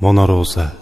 Mona Rosa.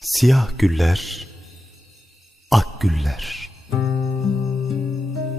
Siyah güller, ak güller.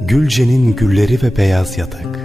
Gülcenin gülleri ve beyaz yatak.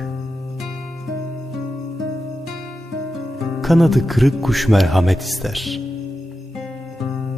Kanadı kırık kuş merhamet ister.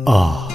Ah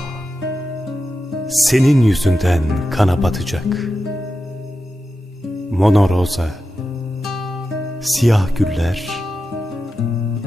Senin yüzünden kana batacak Mona Siyah güller,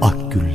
ak güller.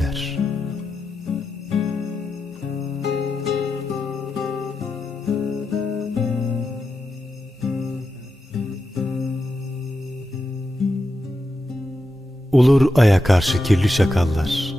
Aya karşı kirli şakallar,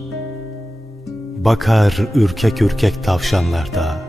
Bakar ürkek ürkek tavşanlar da.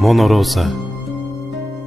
Monorosa,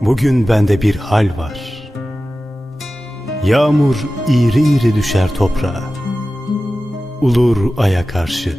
bugün bende bir hal var. Yağmur iri iri düşer toprağa. Ulur aya karşı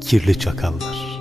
kirli çakallar.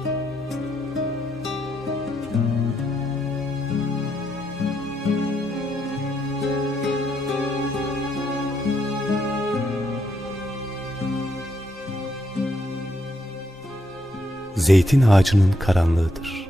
Zeytin ağacının karanlığıdır.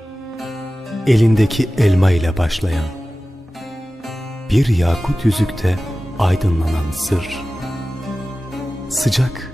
Elindeki elma ile başlayan bir yakut yüzükte aydınlanan sır. Sıcak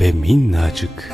ve minnacık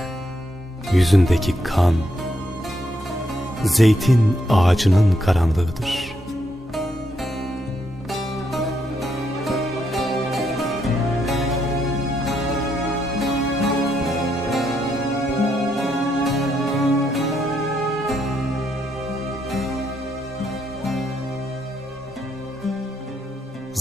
yüzündeki kan zeytin ağacının karanlığıdır.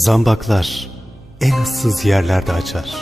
Zambaklar en ıssız yerlerde açar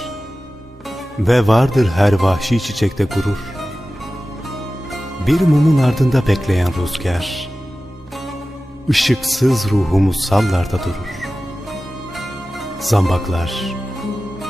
ve vardır her vahşi çiçekte gurur. Bir mumun ardında bekleyen rüzgar, ışıksız ruhumu sallarda durur. Zambaklar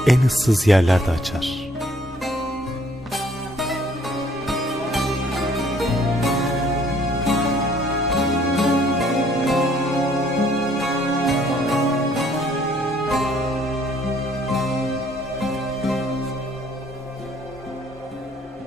en ıssız yerlerde açar.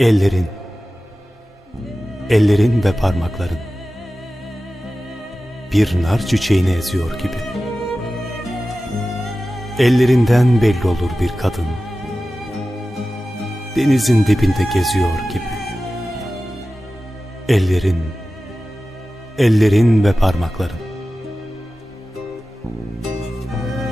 Ellerin, ellerin ve parmakların bir nar çiçeğini eziyor gibi. Ellerinden belli olur bir kadın, denizin dibinde geziyor gibi. Ellerin, ellerin ve parmakların.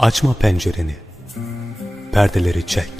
Açma pencereni, perdeleri çek.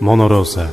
Monorosa,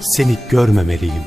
seni görmemeliyim.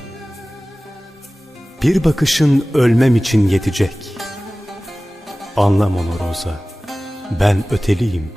Bir bakışın ölmem için yetecek. Anla Monorosa, ben öteliyim.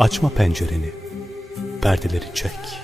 Açma pencereni, perdeleri çek.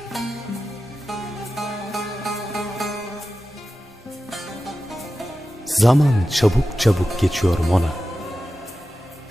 Zaman çabuk çabuk geçiyor Mona.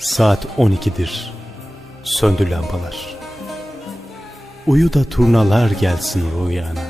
Saat 12'dir. Söndü lambalar. Uyu da turnalar gelsin rüyana.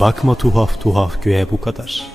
Bakma tuhaf tuhaf göğe bu kadar.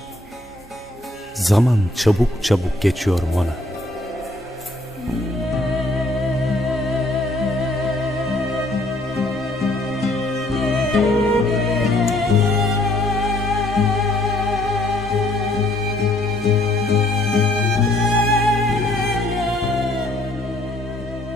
Zaman çabuk çabuk geçiyor ona.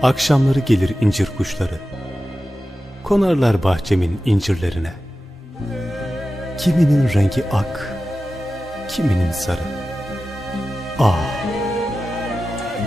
Akşamları gelir incir kuşları. Konarlar bahçemin incirlerine. Kiminin rengi ak, kiminin sarı. Ah,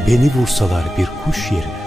beni vursalar bir kuş yerine.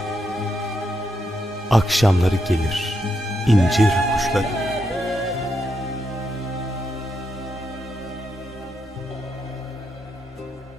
Akşamları gelir incir kuşları.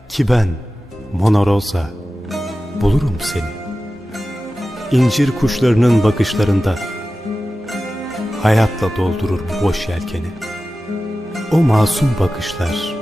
Ki ben Mona Rosa bulurum seni incir kuşlarının bakışlarında. Hayatla doldurur boş yelkeni. O masum bakışlar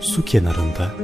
su kenarında.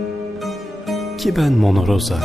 Ki ben monoroza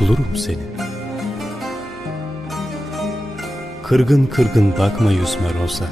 bulurum seni. Kırgın kırgın bakma yüzme roza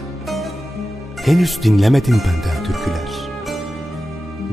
Henüz dinlemedin benden türküler.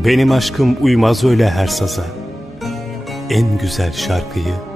Benim aşkım uymaz öyle her saza. En güzel şarkıyı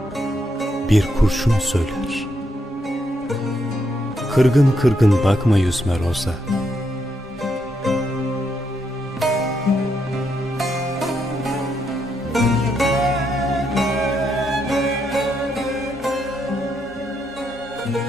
bir kurşun söyler. Kırgın kırgın bakma yüzme roza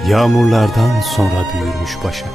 Yağmurlardan sonra büyürmüş başak.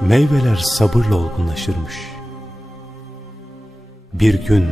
Meyveler sabırla olgunlaşırmış. Bir gün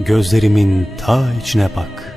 gözlerimin ta içine bak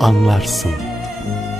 Anlarsın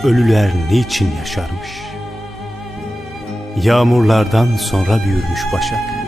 ölüler niçin yaşarmış. Yağmurlardan sonra büyürmüş başak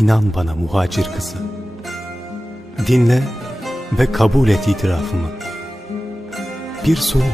inan bana muhacir kızı. Dinle ve kabul et itirafımı. Bir soğuk,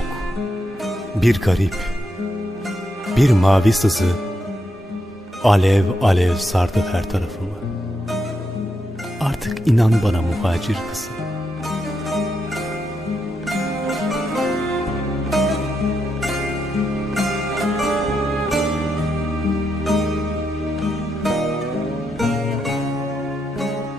bir garip, bir mavi sızı alev alev sardı her tarafımı. Artık inan bana muhacir kızı.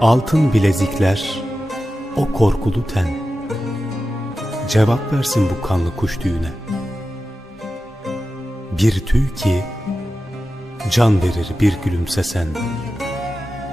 Altın bilezikler, o korkulu ten. Cevap versin bu kanlı kuş düğüne. Bir tüy ki, can verir bir gülümsesen.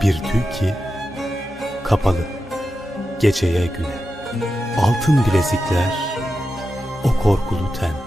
Bir tüy ki, kapalı, geceye güne. Altın bilezikler, o korkulu ten.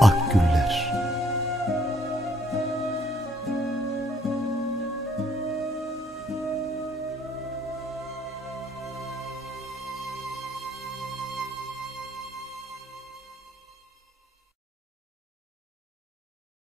ak güller